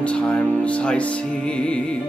Sometimes I see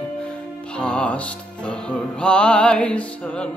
past the horizon,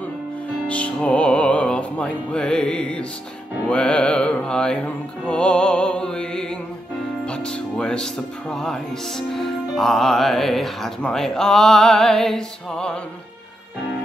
sure of my ways, where I am going. But where's the price I had my eyes on?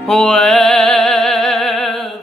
Where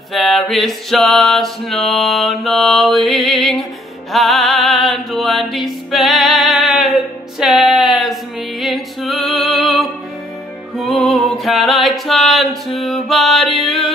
there is just no knowing, and when tears in two, who can I turn to but you?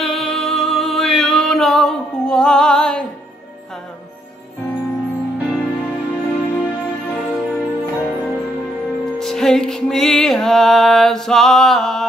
You know who I am. Take me as I.